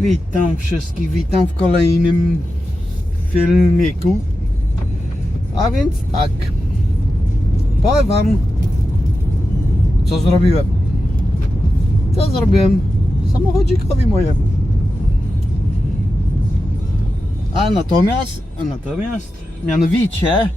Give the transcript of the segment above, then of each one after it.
Witam wszystkich, witam w kolejnym filmiku. A więc tak, powiem wam, co zrobiłem. Co zrobiłem samochodzikowi mojemu. A natomiast, a natomiast, mianowicie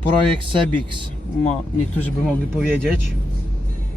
projekt Sebix, no, niektórzy by mogli powiedzieć.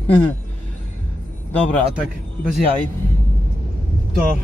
Dobra, a tak bez jaj to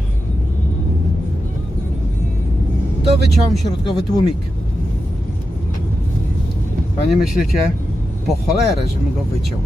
to wyciąłem środkowy tłumik. Panie myślicie, po cholerę, żebym go wyciął.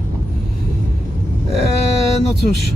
Eee, no cóż,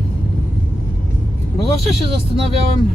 bo zawsze się zastanawiałem,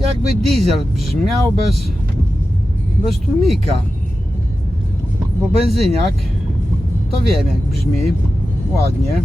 jakby diesel brzmiał bez, bez tłumika. Bo benzyniak, to wiem jak brzmi, ładnie.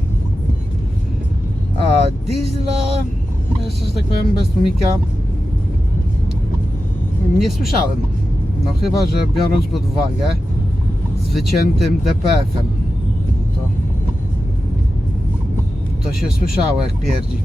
A diesla, jeszcze, że tak powiem, bez tłumika nie słyszałem. No chyba, że biorąc pod uwagę z wyciętym DPF-em, no to to się słyszało jak pierdzi.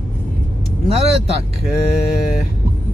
No ale tak, e,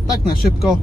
tak na szybko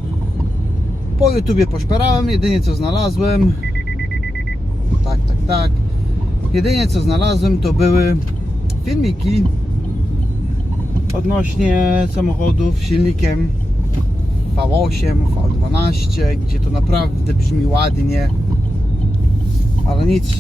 po YouTubie poszperałem, jedynie co znalazłem tak, tak, tak jedynie co znalazłem to były filmiki odnośnie samochodów silnikiem V8, V12, gdzie to naprawdę brzmi ładnie, ale nic,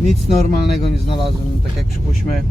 nic normalnego nie znalazłem, tak jak przypuśćmy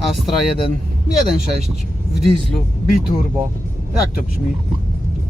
Astra 1, 1.6 w dieslu, biturbo, jak to brzmi?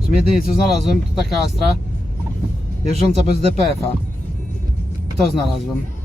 W sumie jedynie co znalazłem to taka Astra jeżdżąca bez DPF-a, to znalazłem.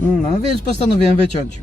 No więc postanowiłem wyciąć.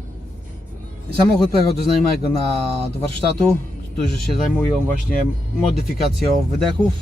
Samochód pojechał do znajomego na, do warsztatu, którzy się zajmują właśnie modyfikacją wydechów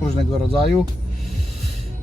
różnego rodzaju.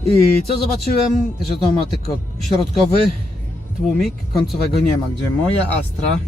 I co zobaczyłem, że to ma tylko środkowy tłumik, końcowego nie ma, gdzie moja Astra,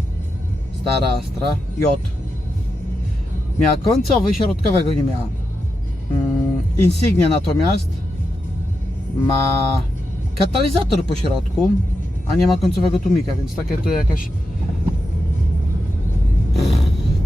stara Astra J miała końcowy, środkowego nie miała. Mm, Insignia natomiast ma katalizator po środku, a nie ma końcowego tłumika, więc takie to jakaś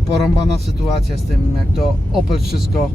porąbana sytuacja z tym, jak to Opel wszystko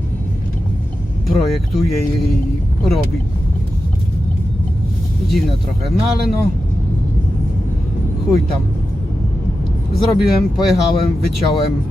projektuje i robi. Dziwne trochę, no ale no chuj tam. Zrobiłem, pojechałem, wyciąłem.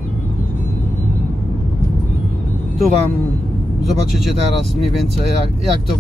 Tu wam zobaczycie teraz mniej więcej jak, jak to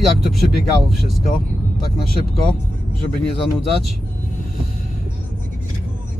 jak to przebiegało wszystko, tak na szybko, żeby nie zanudzać.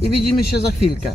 I widzimy się za chwilkę.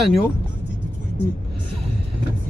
Obejrzeniu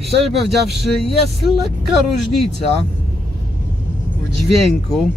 szczerze powiedziawszy jest lekka różnica w dźwięku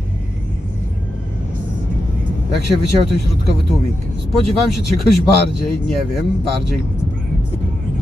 jak się wyciął ten środkowy tłumik. Spodziewałem się czegoś bardziej, nie wiem, bardziej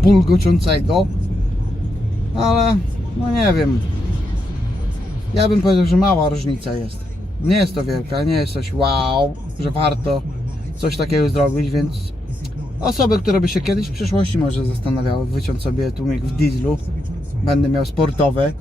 bulgoczącego, ale no nie wiem. Ja bym powiedział, że mała różnica jest. Nie jest to wielka, nie jest coś wow, że warto coś takiego zrobić, więc osoby, które by się kiedyś w przyszłości może zastanawiały, wyciąć sobie tłumik w dieslu, będę miał sportowy.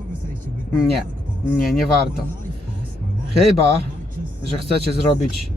Nie, nie, nie warto. Chyba, że chcecie zrobić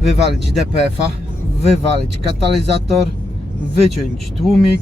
wywalić DPF-a, wywalić katalizator, wyciąć tłumik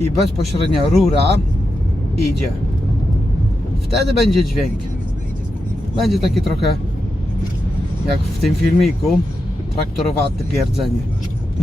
i bezpośrednia rura idzie. Wtedy będzie dźwięk. Będzie taki trochę jak w tym filmiku traktorowaty pierdzenie.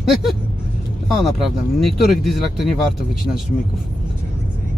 no naprawdę, w niektórych dieslach to nie warto wycinać tłumików.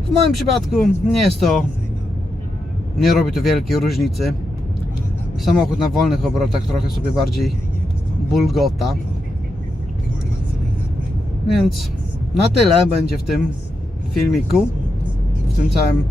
W moim przypadku nie jest to nie robi to wielkiej różnicy. Samochód na wolnych obrotach trochę sobie bardziej bulgota. Więc na tyle będzie w tym filmiku, w tym całym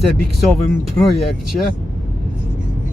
Sebiksowym projekcie.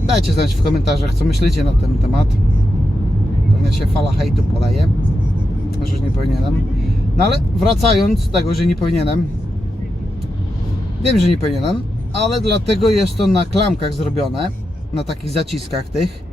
Dajcie znać w komentarzach, co myślicie na ten temat. Pewnie się fala hejtu poleje, że nie powinienem. No ale wracając do tego, że nie powinienem. Wiem, że nie powinienem, ale dlatego jest to na klamkach zrobione, na takich zaciskach tych,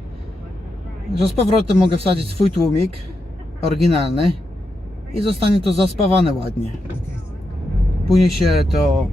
że z powrotem mogę wsadzić swój tłumik oryginalny i zostanie to zaspawane ładnie. Później się to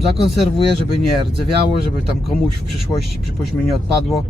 zakonserwuje, żeby nie rdzewiało, żeby tam komuś w przyszłości, przypuśćmy, nie odpadło.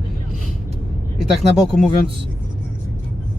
I tak na boku mówiąc,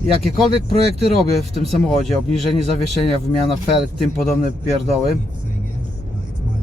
jakiekolwiek projekty robię w tym samochodzie, obniżenie zawieszenia, wymiana felg, tym podobne pierdoły,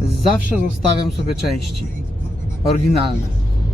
zawsze zostawiam sobie części oryginalne,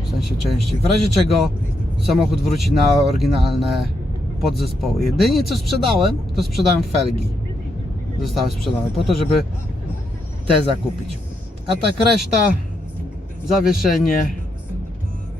w sensie części. W razie czego samochód wróci na oryginalne podzespoły. Jedynie co sprzedałem, to sprzedałem felgi. Zostały sprzedane po to, żeby te zakupić. A tak reszta, zawieszenie,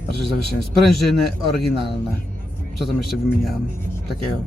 znaczy zawieszenie, sprężyny oryginalne. Co tam jeszcze wymieniałem? Takiego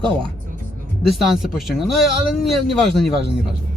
koła. Dystanse pościągane. No ale nie, nieważne, nieważne, nieważne.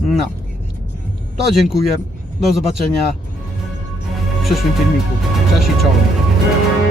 No. To dziękuję. Do zobaczenia w przyszłym filmiku. Cześć i czołem.